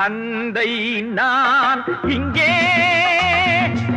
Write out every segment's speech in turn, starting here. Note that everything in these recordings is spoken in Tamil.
தந்தை நான் இங்கே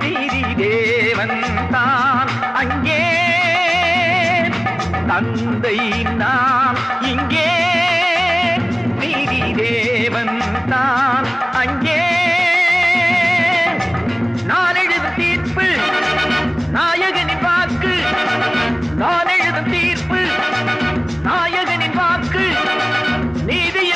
நீதி தேவன் தான். அங்கே தந்தை நான் இங்கே.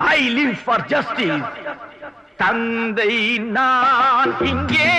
I live for justice. தந்தை நான் இங்கே.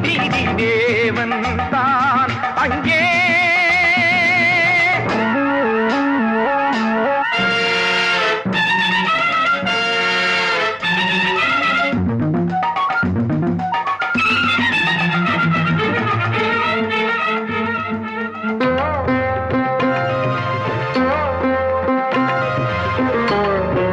நீதி தேவன் தான்.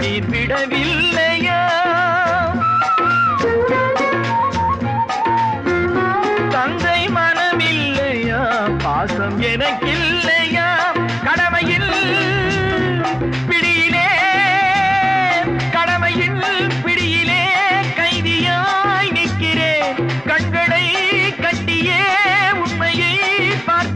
கண்ணீர்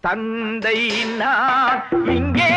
தந்தை நான் இங்கே.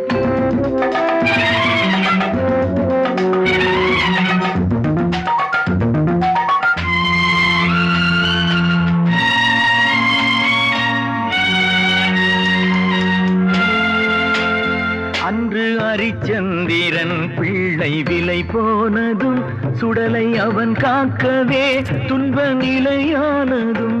ஹரிச்சந்திரன் பிள்ளை விலை போனதும் சுடலை அவன் காக்கவே துன்ப நிலையானதும்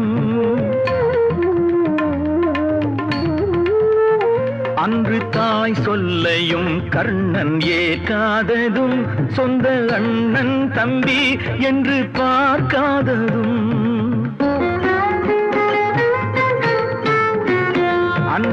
அன்று தாய் சொல்லையும் கர்ணன் ஏற்காததும் சொந்த அண்ணன் தம்பி என்று பார்க்காததும்.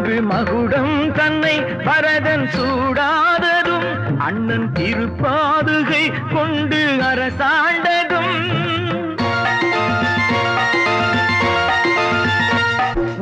அன்று மகுடம் தன்னை பரதன் சூடாததும் அண்ணன் திருப்பாதுகை கொண்டு அரசாண்டதும்.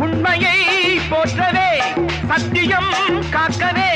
உண்மையை போற்றவே சத்தியம் காக்கவே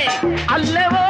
அல்லவோ?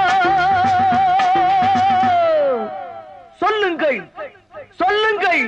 சொல்லுங்கள் சொல்லுங்கள்.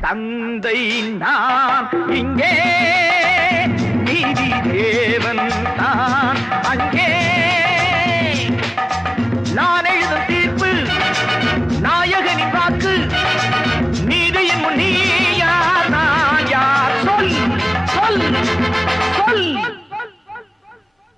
தந்தை நான் இங்கே.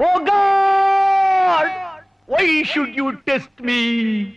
Oh God, why should you test me?